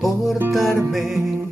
portarme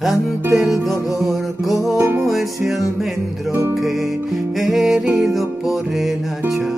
ante el dolor como ese almendro que herido por el hacha.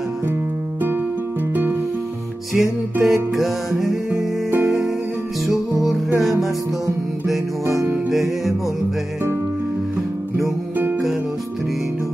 Siente caer ramas donde no han de volver nunca los trinos.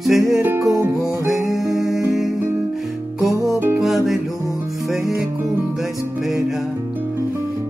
Ser como él, copa de luz fecunda espera,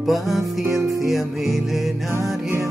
paciencia milenaria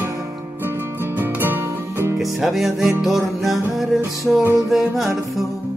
que sabe a de tornar el sol de marzo,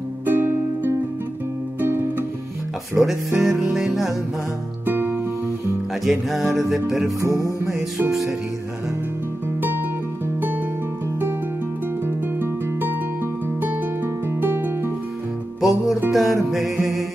florecerle el alma, a llenar de perfume sus heridas. Portarme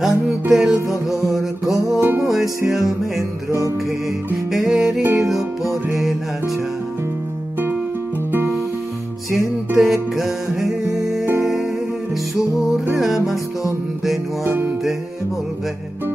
ante el dolor como ese almendro que herido por el hacha siente caer sus ramas donde no han de volver.